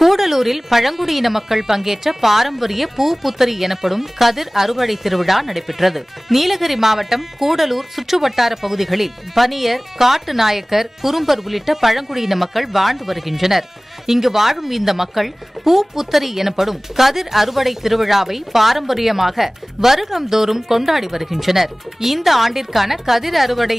கூடலூரில் பழங்குடியின மக்கள் பங்கேற்ற பாரம்பரிய பூ புத்தரி எனப்படும் கதிர் அறுவடை திருவிழா நடைபெற்றது. நீலகிரி மாவட்டம் கூடலூர் சுற்றுவட்டார பகுதிகளில் பனியர் காட்டு நாயக்கர் குறும்பர் உள்ளிட்ட பழங்குடியின மக்கள் வாழ்ந்து வருகின்றனர். இங்கு வாழும் இந்த மக்கள் பூ புத்தரி எனப்படும் கதிர் அறுவடை திருவிழாவை பாரம்பரியமாக வருடந்தோறும் கொண்டாடி வருகின்றனர். இந்த ஆண்டிற்கான கதிர் அறுவடை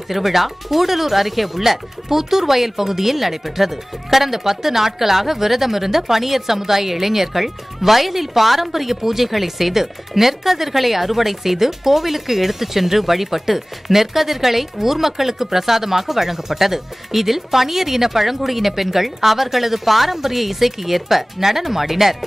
திருவிழா கூடலூர் அருகே உள்ள புத்தூர் வயல் பகுதியில் நடைபெற்றது. கடந்த பத்து நாட்களாக விரதமிருந்த பணியர் சமுதாய இளைஞர்கள் வயலில் பாரம்பரிய பூஜைகளை செய்து நெற்கதிர்களை அறுவடை செய்து கோவிலுக்கு எடுத்துச் சென்று வழிபட்டு நெற்கதிர்களை ஊர் மக்களுக்கு பிரசாதமாக வழங்கப்பட்டது. இதில் பணியர் இன பழங்குடியின பெண்கள் அவர்களது பாரம்பரிய இசைக்கு ஏற்ப நடனமாடினர்.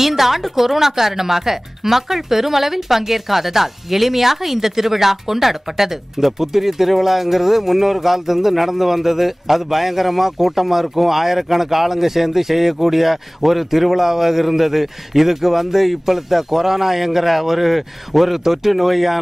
இந்த ஆண்டு கொரோனா காரணமாக மக்கள் பெருமளவில் பங்கேற்காததால் எளிமையாக இந்த திருவிழா கொண்டாடப்பட்டது. இந்த புத்திரி திருவிழாங்கிறது முன்னொரு காலத்திலிருந்து நடந்து வந்தது. அது பயங்கரமாக கூட்டமாக இருக்கும். ஆயிரக்கணக்கு ஆளுங்க சேர்ந்து செய்யக்கூடிய ஒரு திருவிழாவாக இருந்தது. இதுக்கு வந்து இப்பொழுத்த கொரோனா என்கிற ஒரு ஒரு தொற்று நோயால்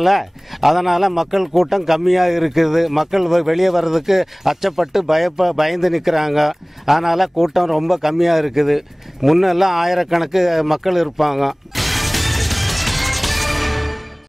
அதனால் மக்கள் கூட்டம் கம்மியாக இருக்குது. மக்கள் வெ- வெளியே வர்றதுக்கு அச்சப்பட்டு பயப்ப பயந்து நிற்கிறாங்க அதனால் கூட்டம் ரொம்ப கம்மியாக இருக்குது. முன்னெல்லாம் ஆயிரக்கணக்கு மக்கள் இருப்பாங்க.